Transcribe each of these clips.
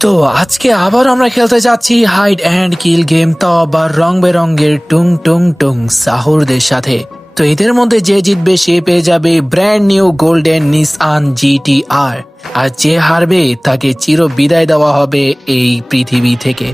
তো আজকে আবার আমরা খেলতে যাচ্ছি হাইড অ্যান্ড কিল গেম তো আবার রং বেরঙ্গের টুং টুং টুং সাহুরদের সাথে। তো এদের মধ্যে যে জিতবে সে পেয়ে যাবে ব্র্যান্ড নিউ গোল্ডেন নিস আন জিটি আর আর যে হারবে তাকে চির বিদায় দেওয়া হবে এই পৃথিবী থেকে।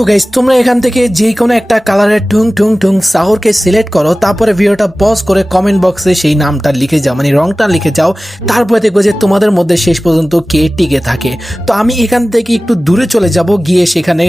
তো গাইস তোমরা এখান থেকে যে কোনো একটা কালারের টুং টুং টুং সাহরকে সিলেক্ট করো, তারপরে ভিডিওটা পজ করে কমেন্ট বক্সে সেই নামটা লিখে যাও মানে রংটা লিখে যাও, তারপরে দেখব যে তোমাদের মধ্যে শেষ পর্যন্ত কে টিকে থাকে। তো আমি এখান থেকে একটু দূরে চলে যাব, গিয়ে সেখানে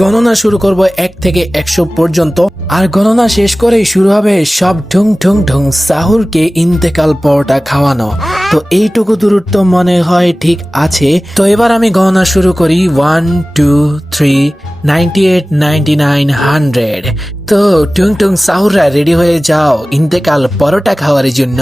গণনা শুরু করব এক থেকে একশো পর্যন্ত। আর গণনা শেষ করেই শুরু হবে সব ঠুং ঠুং ঠুং সাহুরকে ইন্তেকাল পরোটা খাওয়ানো। তো এইটুকু দূরত্ব মনে হয় ঠিক আছে। তো এবার আমি গণনা শুরু করি। One two three ninety eight ninety nine hundred তো টুং টুং সাহুররা রেডি হয়ে যাও। ইন্তেকাল পরোটা খাওয়ার জন্য।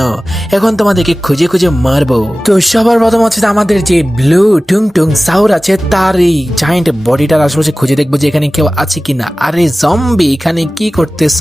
এখন তোমাদেরকে খুঁজে খুঁজে মারবো। তো সবার প্রথম হচ্ছে আমাদের যে ব্লু টুং টুং সাহুর আছে তার এই জায়েন্ট বডিটার আশেপাশে খুঁজে দেখব যে এখানে কেউ আছে কিনা। আরে জম্বি এখানে কি করতেছ?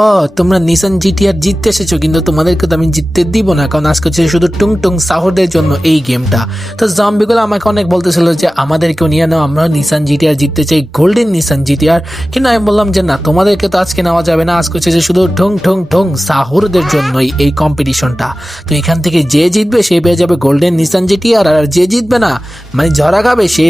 ও, তোমরা নিসান জিটিআর জিততে এসেছ, কিন্তু তোমাদেরকে তো আমি জিততে দিব না, কারণ আজকে হচ্ছে শুধু টুং টুং সাহুরদের জন্য এই গেমটা তো জম্বিগুলো আমাকে অনেক বলতেছিল যে আমাদেরকেও নিয়ে নাও আমরা নিসান জিটিআর জিততে চাই গোল্ডেন নিসান জিটিআর কিন্তু আমি বললাম যে না, তোমাদেরকে তো আজকে নেওয়া যাবে না। আজকে হচ্ছে যে শুধু ঠুং ঠুং ঠুং সাহুরদের জন্যই এই কম্পিটিশনটা তো এখান থেকে যে জিতবে সে পেয়ে যাবে গোল্ডেন নিসান জিটিআর আর যে জিতবে না মানে ঝরা খাবে, সে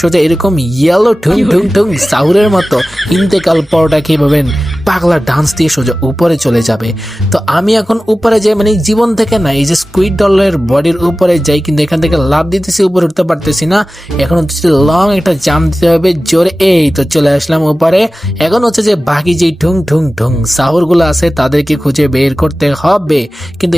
সোজা এরকম ইয়েলো ঠুং ঠুং ঠুং সাহুরের মতো ইন্তেকাল পরোটা খেয়ে পাবেন পাগলা ডান্স দিয়ে সোজা উপরে চলে যাবে। তো আমি এখন উপরে যাই মানে জীবন থেকে না, এই যে স্কুইড ডলের বডির উপরে যাই, কিন্তু এখান থেকে লাভ দিতেছি, উপরে উঠতে পারতেছি না। এখন হচ্ছে লং একটা জাম দিতে হবে, জোরে। এই তো চলে আসলাম উপরে। এখন হচ্ছে যে বাকি যে ঠুং ঠুং ঠুং শাহরগুলো গুলো আছে, তাদেরকে খুঁজে বের করতে হবে। কিন্তু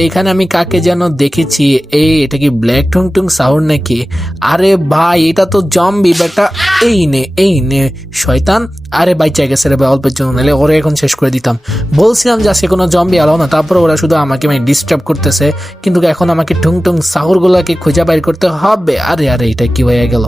এখানে আমি কাকে যেন দেখেছি, এই এটা কি ব্ল্যাক ঠুং ঠুং সাহুর নাকি? আরে ভাই, এটা তো জম্বি বেটা। এই নে এই নে শয়তান। আরে বাচ্চা গেছে রে অল্পের জন্য, নাহলে ওরা এখন শেষ করে দিতাম। বলছিলাম যে আজকে কোনো জম্বি আলো না, তারপর ওরা শুধু আমাকে মানে ডিস্টার্ব করতেছে। কিন্তু এখন আমাকে ঠুং ঠুং সাহুর গুলাকে খুঁজে বাইর করতে হবে। আরে আরে, এটা কি হয়ে গেল?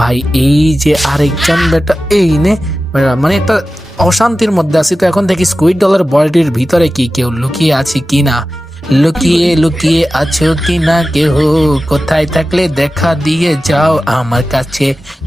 ভাই, এই যে আরেকজন বেটা এই নে মানে একটা অশান্তির মধ্যে আছি। তো এখন দেখি স্কুইড ডলার বডির ভিতরে কি, কেউ লুকিয়ে আছে কি না লুকিয়ে লুকিয়ে আছো কি না কেহ? কোথায় থাকলে দেখা দিয়ে যাও আমার কাছে।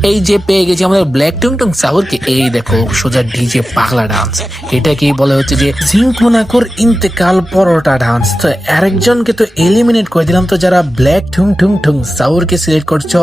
এই যে পেয়ে গেছি আমাদের ব্ল্যাক টুং টুং সাহুরকে এই দেখো, সোজা ডিজে পাগলা ডান্স এটা কি বলে হচ্ছে যে সিংকুনাকুর ইন্তেকাল পরোটা ডান্স তো আরেকজনকে তো এলিমিনেট করে দিলাম। তো যারা ব্ল্যাক ঠুং ঠুং ঠুং সাউরকে সিলেক্ট করছ,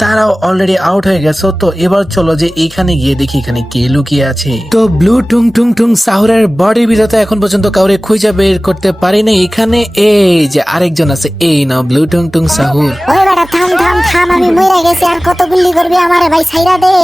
তারাও অলরেডি আউট হয়ে গেছো। তো এবার চলো যে এখানে গিয়ে দেখি এখানে কে লুকিয়ে আছে। তো ব্লু টুং টুং টুং সাহুরের বডি ভিতরে এখন পর্যন্ত কাউরে খুঁজে বের করতে পারিনি। এখানে এই যে আরেকজন আছে, এই না ব্লু টুং টুং সাহুর। ওই বেটা থাম থাম থাম, আমি মরে গেছি, আর কত গুলি করবি আমারে ভাই, ছাইরা দে।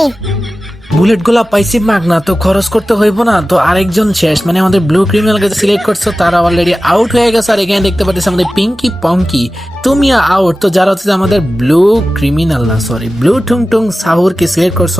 বুলেটগুলা পাইছি মাগনা তো খরচ করতে হইব না, তো আরেকজন শেষ। মানে আমাদের ব্লু ক্রিমিনাল কে সিলেক্ট করছ, তারা অলরেডি আউট হয়ে গেছে, আর এখানে দেখতে পাচ্ছি আমাদের পিঙ্কি পঙ্কি তুমি আউট তো যারা হচ্ছে আমাদের ব্লু ক্রিমিনাল না সরি ব্লু টুং টুং সাহুরকে সিলেক্ট করছ,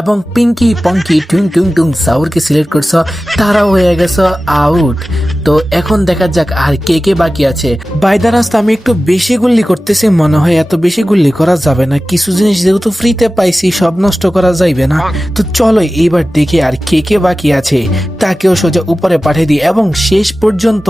এবং পিঙ্কি পঙ্কি টুং টুং টুং সাহুরকে সিলেক্ট করছ, তারাও হয়ে গেছো আউট তো এখন দেখা যাক আর কে কে বাকি আছে। বাইদা রাস্তা আমি একটু বেশি গুল্লি করতেছি, মনে হয় এত বেশি গুল্লি করা যাবে না। কিছু জিনিস যেহেতু ফ্রিতে পাইছি, সব নষ্ট করা যাইবে না। তো চলো এইবার দেখে আর কে কে বাকি আছে। তাকেও সোজা উপরে পাঠিয়ে দিই এবং শেষ পর্যন্ত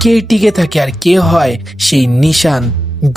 কে টিকে থাকে আর কে হয় সেই নিশান।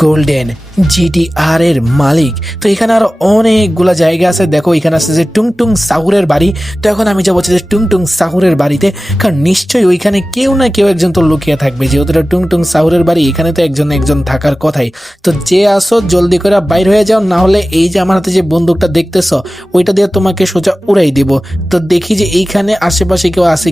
গোল্ডেন জিটি আর এর মালিক। তো এখানে আরও অনেকগুলা জায়গা আছে। দেখো, এখানে আছে যে টুংটুং সাহুরের বাড়ি। তো এখন আমি যাব যে টুংটুং সাহুরের বাড়িতে। কারণ নিশ্চয়ই ওইখানে কেউ না কেউ একজন তো লুকিয়ে থাকবে। যেহেতু এটা টুংটুং সাহুরের বাড়ি, এখানে তো একজন একজন থাকার কথাই। তো যে আসো, জলদি করে বাইর হয়ে যাও। না হলে এই যে আমার হাতে যে বন্দুকটা দেখতেছ, ওইটা দিয়ে তোমাকে সোজা উড়াই দিব। তো দেখি যে এইখানে আশেপাশে কেউ আছে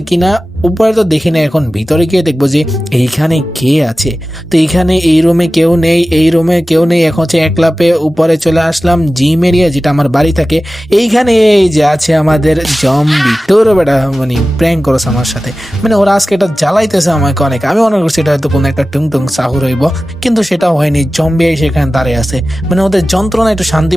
কিনা। উপরে তো দেখি না, এখন ভিতরে গিয়ে দেখব যে এইখানে কে আছে। তো এইখানে এই রুমে কেউ নেই, এই রুমে কেউ নেই, এখন হচ্ছে একলা পেয়ে উপরে চলে আসলাম জিম এরিয়া যেটা আমার বাড়ি থাকে, এইখানে এই যে আছে আমাদের জম্বি তোর বেটা মানে প্র্যাঙ্ক করস আমার সাথে। মানে ওরা আজকে এটা জ্বালাইতেছে আমাকে অনেক। আমি মনে করছি এটা হয়তো কোনো একটা টুং টুং সাহু রইব, কিন্তু সেটা হয়নি জম্বি সেখানে দাঁড়িয়ে আছে। মানে ওদের যন্ত্রণা একটু শান্তি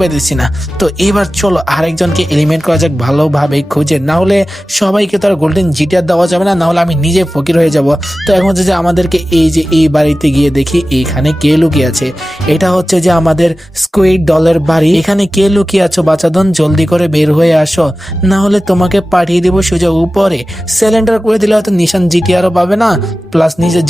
পাইতেছি না। তো এবার চলো আরেকজনকে এলিমেন্ট করা যাক ভালোভাবে, খুঁজে। না হলে সবাইকে তো আর গোল্ডেন জিটিআর দেওয়া যাবে না। না না হলে আমি নিজে ফকির হয়ে যাব। তো এখন হচ্ছে যে আমাদেরকে এই যে এই বাড়িতে গিয়ে দেখি এখানে কে লুকিয়ে আছে। এটা হচ্ছে যে আমাদের স্কুইড ডলের বাড়ি। এখানে কে লুকিয়ে আছো বাচ্চাদন জলদি করে বের হয়ে আসো। না হলে তোমাকে পাঠিয়ে দেবো সোজা উপরে। সিলিন্ডার করে দিলে হয়তো নিশান জিটি জিটিআরও পাবে না প্লাস নিজের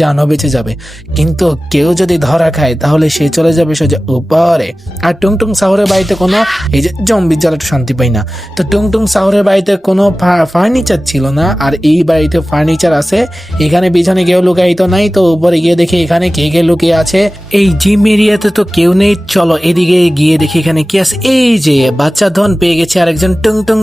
জানও বেঁচে যাবে। কিন্তু কেউ যদি ধরা খায়, তাহলে সে চলে যাবে সোজা উপরে। আর টুংটুং শহরের বাড়িতে কোনো, এই যে জম্বির জ্বালা একটু শান্তি পাই না। তো টুংটুং শহরের বাড়িতে কোনো ফার্নিচার ছিল না, আর এই বাড়িতে ফার্নিচার আছে। এখানে বিছানে কেউ লুকায়িত নাই, তো উপরে গিয়ে দেখি এখানে কে কে লুকিয়ে আছে। এই জিম এরিয়াতে তো কেউ নেই, চলো এদিকে গিয়ে দেখি এখানে কি আছে। এই যে, বাচ্চা ধন পেয়ে গেছে আরেকজন টুংটুং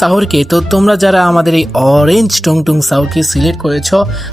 সাহরকে। তো তোমরা যারা আমাদের এই অরেঞ্জ টুংটুং সাহরকে সিলেক্ট করেছ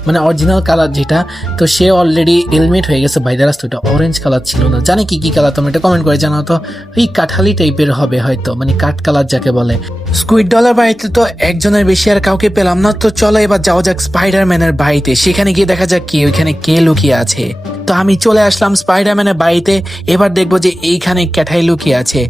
মানে অরিজিনাল কালার যেটা, তো সে অলরেডি হেলমেট হয়ে গেছে। বাইদারাস তো, এটা অরেঞ্জ কালার ছিল না। জানি কি কি কালার তোমরা এটা কমেন্ট করে জানাও তো। এই কাঠালি টাইপের হবে হয়তো মানে কাঠ কালার যাকে বলে। স্কুইড ডলার বাড়িতে তো একজনের বেশি আর কাউকে পেলাম না, তো চলো এবার যাওয়া যাক স্পাইডারম্যানের বাড়িতে। সেখানে গিয়ে দেখা যাক কি, ওইখানে কে লুকিয়ে আছে। তো আমি চলে আসলাম স্পাইডারম্যানের বাড়িতে, এবার দেখব যে এইখানে ক্যাঠাই লুকিয়ে আছে।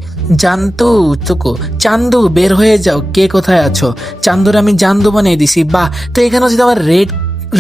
জানতু চুকু চান্দু, বের হয়ে যাও, কে কোথায় আছো? চান্দুর আমি জান্দু বানিয়ে দিছি, বাহ! তো এখানে হচ্ছে আমার red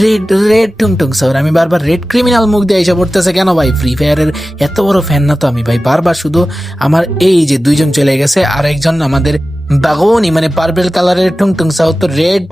red red Tung Tung sir, আমি বারবার রেড ক্রিমিনাল মুখ দিয়ে এসে পড়তেছে কেন ভাই? ফ্রি ফায়ারের এত বড় ফ্যান না তো আমি ভাই, বারবার শুধু আমার এই যে দুইজন চলে গেছে আর একজন আমাদের বাগনি মানে পার্পেল কালারের টুংটুং সাহর, তো রেড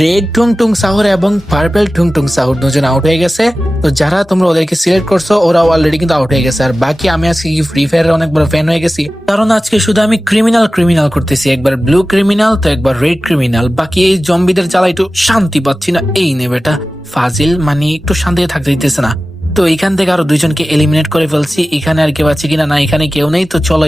রেড টুংটুং সাহর এবং পার্পেল টুংটুং সাহর দুজন আউট হয়ে গেছে। তো যারা তোমরা ওদেরকে সিলেক্ট করছ ওরা অলরেডি কিন্তু আউট হয়ে গেছে। আর বাকি আমি আজকে কি ফ্রি ফায়ারের অনেক বড় ফ্যান হয়ে গেছি। কারণ আজকে শুধু আমি ক্রিমিনাল ক্রিমিনাল করতেছি। একবার ব্লু ক্রিমিনাল তো একবার রেড ক্রিমিনাল বাকি এই জম্বিদের জ্বালা একটু শান্তি পাচ্ছি না। এই নে বেটা, ফাজিল মানে একটু শান্তিতে থাকতে দিতেছে না। তো এখান থেকে আরও দুইজনকে এলিমিনেট করে ফেলছি। এখানে আর কেউ আছে কিনা না, এখানে কেউ নেই। তো চলো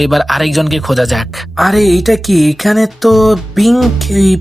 এবার আরেকজনকে খোঁজা যাক। আরে, এটা কি? এখানে তো পিঙ্ক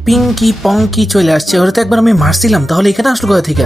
পিঙ্কি, পঙ্কি চলে আসছে। ওরা তো একবার আমি মারছিলাম, তাহলে এখানে আসলো কোথা থেকে?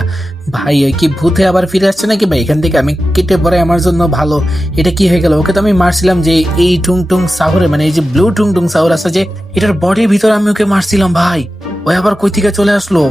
ভাই কি ভূতে আবার ফিরে আসছে নাকি? ভাই, এখান থেকে আমি কেটে পরে আমার জন্য ভালো। এটা কি হয়ে গেল? ওকে তো আমি মারছিলাম যে এই টুং টুং সাহরে মানে এই যে ব্লু টুং টুং সাহর আছে যে, এটার বডির ভিতরে আমি ওকে মারছিলাম, ভাই। ওই আবার কই থেকে চলে আসলো?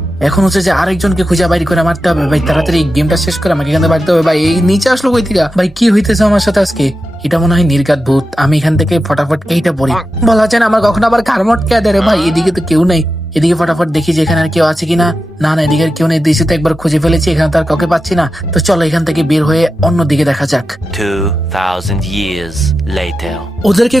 এখন হচ্ছে যে আরেকজনকে খুঁজে বাইর করে মারতে হবে। ভাই, তাড়াতাড়ি গেমটা শেষ করে আমাকে এখান থেকে বাড়তে হবে। ভাই, এই নিচে আসলো কই থেকে? ভাই, কি হইতেছে আমার সাথে আজকে? এটা মনে হয় নির্গাত ভূত। আমি এখান থেকে ফটাফট এইটা পড়ি। বলা যায় না, আমার কখনো আবার কারমট কে দেয় রে ভাই। এদিকে তো কেউ নাই। এদিকে ফটাফট দেখি যে এখানে আর কেউ আছে কিনা। না না এদিকে কেউ নেই। দিশে তো একবার খুঁজে ফেলেছি এখানে তো আর কাউকে পাচ্ছি না। তো চলো এখান থেকে বের হয়ে অন্য দিকে দেখা যাক। 2,000 years later. ওদেরকে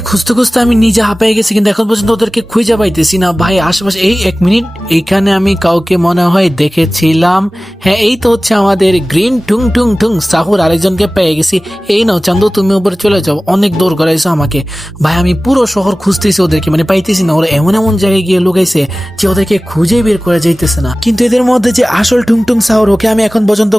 খুঁজতে খুঁজতে আমি নিজে হাঁপাই গেছি কিন্তু এখন পর্যন্ত ওদেরকে খুঁজে পাইতেছি না। ভাই আশেপাশে এই এক মিনিট এইখানে আমি কাউকে মনে হয় দেখেছিলাম। হ্যাঁ এই তো হচ্ছে আমাদের গ্রিন টুং টুং টুং সাহুর আরেকজনকে পেয়ে গেছি। এই নাও চান্দু তুমি উপরে চলে যাও। অনেক দৌড় করাইছো আমাকে। ভাই আমি পুরো শহর খুঁজতেছি ওদেরকে মানে পাইতেছি না। ওরা এমন এমন জায়গায় গিয়ে লুকাইছে যে ওদেরকে খুঁজে বের করে যাইতেছে না। কিন্তু এদের মধ্যে যে আসল টুংটুং সাহর ওকে আমি এখন পর্যন্ত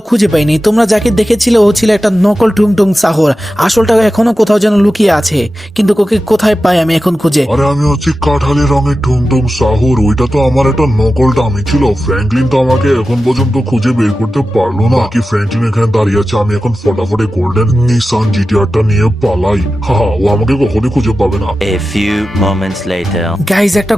খুঁজে পাইনি। তোমরা যাকে দেখেছিলে ও ছিল একটা নকল টুংটুং সাহর। আসলটা এখনও কোথাও যেন লুকিয়ে আছে। কিন্তু ওকে কোথায় পাই আমি এখন খুঁজে? আরে আমি হচ্ছে কাঠালি রঙের টুমটুম সাহুর। ওইটা তো আমার একটা নকল দামি ছিল। ফ্র্যাঙ্কলিন তো আমাকে এখন পর্যন্ত খুঁজে বের করতে পারল না। কি ফ্র্যাঙ্কলিন এখানে দাঁড়িয়ে আছে। আমি এখন ফটাফটে গোল্ডেন নিসান জিটিআরটা নিয়ে পালাই। হা ও আমাকে কখনই খুঁজে পাবে না। A few moments later. Guys একটা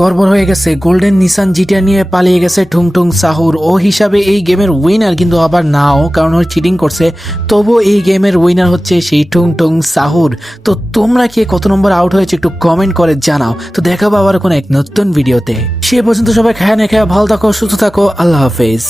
গড়বড় হয়ে গেছে। গোল্ডেন নিসান জিটিয়া নিয়ে পালিয়ে গেছে টুংটুং সাহুর। ও হিসাবে এই গেমের উইনার কিন্তু আবার নাও, কারণ ও চিটিং করছে। তবু এই গেমের উইনার হচ্ছে সেই টুং টুং সাহুর। তো তোমরা কে কত নম্বর আউট হয়েছে একটু কমেন্ট করে জানাও। তো দেখাবো আবার কোনো এক নতুন ভিডিওতে সে পর্যন্ত সবাই খায় না খায়, ভালো থাকো, সুস্থ থাকো, আল্লাহ হাফেজ।